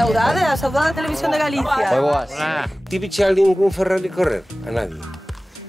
Saudade, a saudade da televisión de Galicia. Moi boas. Ti piche alguén un Ferrari correr? A nadie.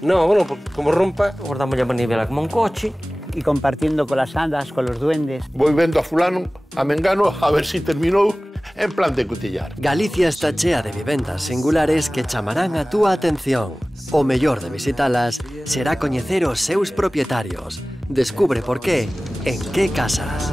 No, bueno, como rompa... Guardamos a manivela como un coche e compartindo colas andas, colos duendes. Voy vendo a fulano, a mengano, a ver si terminou en plan de cutillar. Galicia está chea de vivendas singulares que chamarán a túa atención. O mellor de visitalas será coñecer os seus propietarios. Descubre por qué en qué casas.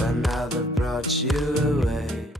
but now they brought you away.